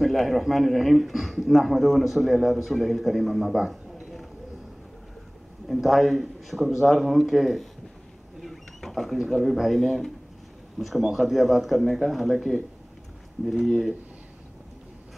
اللہ الرحمن الرحیم۔ نحمد و نصلی اللہ رسول الکریم، اما بعد۔ انتہائی شکر گزار ہوں کہ عقیل قربی بھائی نے مجھ کو موقع دیا بات کرنے کا۔ حالانکہ میری یہ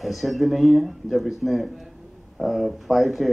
حیثیت بھی نہیں ہے جب اس نے پائے کہ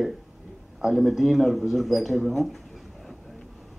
عالم دین اور بزرگ بیٹھے ہوئے ہوں۔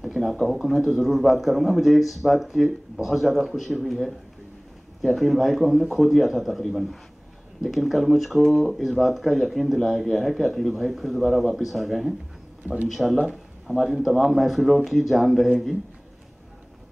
لیکن آپ کا حکم ہے تو ضرور بات کروں گا۔ مجھے اس بات کی بہت زیادہ خوشی ہوئی ہے کہ عقیل بھائی کو ہم نے کھو دیا تھا تقریباً۔ لیکن کل مجھ کو اس بات کا یقین دلایا گیا ہے کہ عقیل بھائی پھر دوبارہ واپس آ گئے ہیں اور انشاءاللہ ہماری ان تمام محفلوں کی جان رہے گی،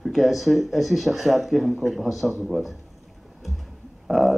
کیونکہ ایسے ایسی شخصیات کی ہم کو بہت سخت ضرورت ہے۔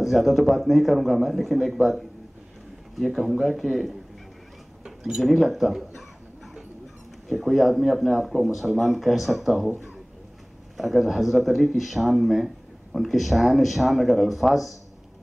زیادہ تو بات نہیں کروں گا میں، لیکن ایک بات یہ کہوں گا کہ مجھے نہیں لگتا کہ کوئی آدمی اپنے آپ کو مسلمان کہہ سکتا ہو۔ اگر حضرت علی کی شان میں، ان کی شایان شان اگر الفاظ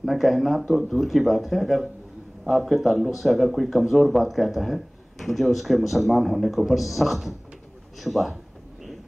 نہ کہنا تو دور کی بات ہے، اگر آپ کے تعلق سے اگر کوئی کمزور بات کہتا ہے، مجھے اس کے مسلمان ہونے کے اوپر سخت شبہ ہے۔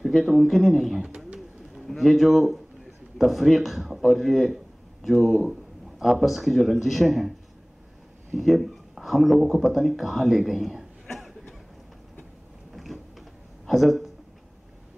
کیونکہ یہ تو ممکن ہی نہیں ہے۔ یہ جو تفریق اور یہ جو آپس کی جو رنجشیں ہیں، یہ ہم لوگوں کو پتہ نہیں کہاں لے گئی ہیں۔ حضرت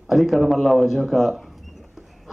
علی کرم اللہ وجہ کا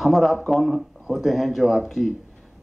ہم اور آپ کون ہوتے ہیں جو آپ کی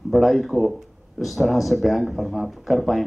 بڑائی کو اس طرح سے بیان فرما کر پائیں۔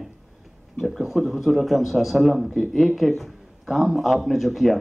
جبکہ خود حضور اکرم صلی اللہ علیہ وسلم کے ایک ایک کام آپ نے جو کیا،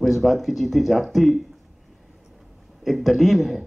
وہ اس بات کی جیتی جاگتی ایک دلیل ہے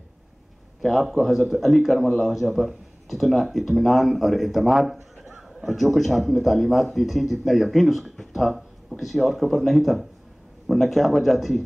کہ آپ کو حضرت علی کرم اللہ وجہ پر جتنا اطمینان اور اعتماد اور جو کچھ آپ نے تعلیمات دی تھی، جتنا یقین اس تھا، وہ کسی اور کے اوپر نہیں تھا۔ ورنہ کیا وجہ تھی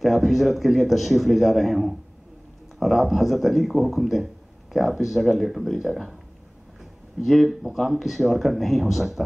کہ آپ ہجرت کے لیے تشریف لے جا رہے ہوں اور آپ حضرت علی کو حکم دیں۔ کہ آپ اس جگہ لیٹو میری جگہ۔ یہ مقام کسی اور کا نہیں ہو سکتا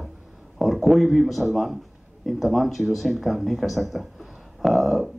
اور کوئی بھی مسلمان ان تمام چیزوں سے انکار نہیں کر سکتا۔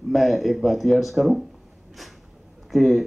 میں ایک بات یہ عرض کروں کہ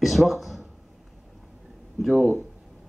اس وقت جو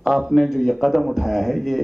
آپ نے جو یہ قدم اٹھایا ہے، یہ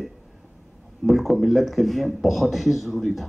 ملک و ملت کے لیے بہت ہی ضروری تھا۔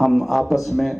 ہم آپس میں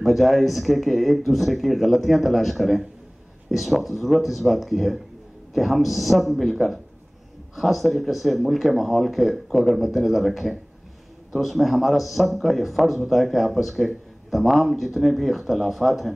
بجائے اس کے کہ ایک دوسرے کی غلطیاں تلاش کریں اس وقت ضرورت اس بات کی ہے کہ ہم سب مل کر خاص طریقے سے ملک کے ماحول کے کو اگر مد نظر رکھیں، تو اس میں ہمارا سب کا یہ فرض ہوتا ہے کہ آپس کے تمام جتنے بھی اختلافات ہیں،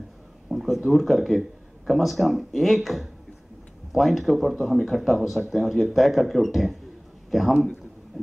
ان کو دور کر کے کم از کم ایک پوائنٹ کے اوپر تو ہم اکٹھا ہو سکتے ہیں اور یہ طے کر کے اٹھیں کہ ہم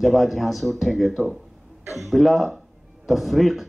جب آج یہاں سے اٹھیں گے تو بلا تفریق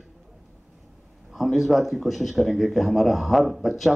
ہم اس بات کی کوشش کریں گے کہ ہمارا ہر بچہ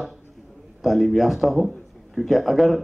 تعلیم یافتہ ہو۔ کیونکہ اگر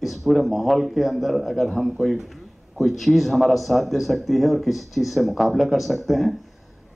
اس پورے ماحول کے اندر اگر ہم کوئی کوئی چیز ہمارا ساتھ دے سکتی ہے اور کسی چیز سے مقابلہ کر سکتے ہیں،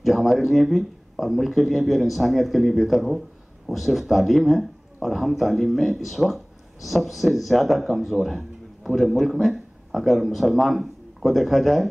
جو ہمارے لیے بھی اور ملک کے لیے بھی اور انسانیت کے لیے بہتر ہو، وہ صرف تعلیم ہے۔ اور ہم تعلیم میں اس وقت سب سے زیادہ کمزور ہیں۔ پورے ملک میں اگر مسلمان کو دیکھا جائے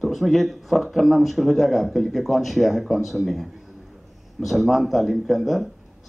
تو اس میں یہ فرق کرنا مشکل ہو جائے گا آپ کے لیے کہ کون شیعہ ہے، کون سنی ہے۔ مسلمان تعلیم کے اندر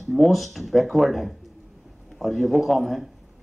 موسٹ بیکورڈ ہے۔ اور یہ وہ قوم ہے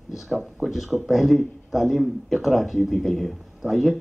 جس کا جس کو پہلی تعلیم اقرا کی دی گئی ہے۔ تو آئیے،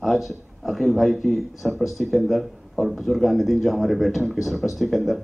آج عقیل بھائی کی سرپرستی کے اندر اور بزرگان دین جو ہمارے بیٹھے ہیں، ان کی سرپرستی کے اندر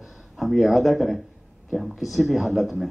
ہم یہ اعادہ کریں کہ ہم کسی بھی حالت میں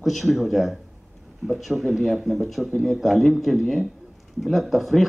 کچھ بھی ہو جائے، بچوں کے لیے، اپنے بچوں کے لیے، تعلیم کے لیے بلا تفریق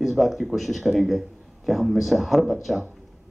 اس بات کی کوشش کریں گے کہ ہم میں سے ہر بچہ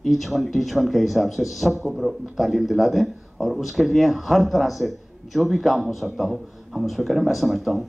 ایچ ون ٹیچ ون کے حساب سے سب کو تعلیم دلا دیں اور اس کے لیے ہر طرح سے جو بھی کام ہو سکتا ہو، ہم اس پہ کریں میں سمجھتا ہوں،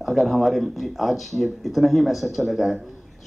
اگر ہمارے آج یہ اتنا ہی میسج چلا جائے،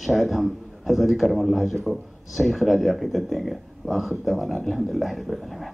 شاید ہم حضرت کرم اللہ جی کو صحیح خراج عقیدت دیں گے۔ واخر دوانا الحمدللہ رب العالمین۔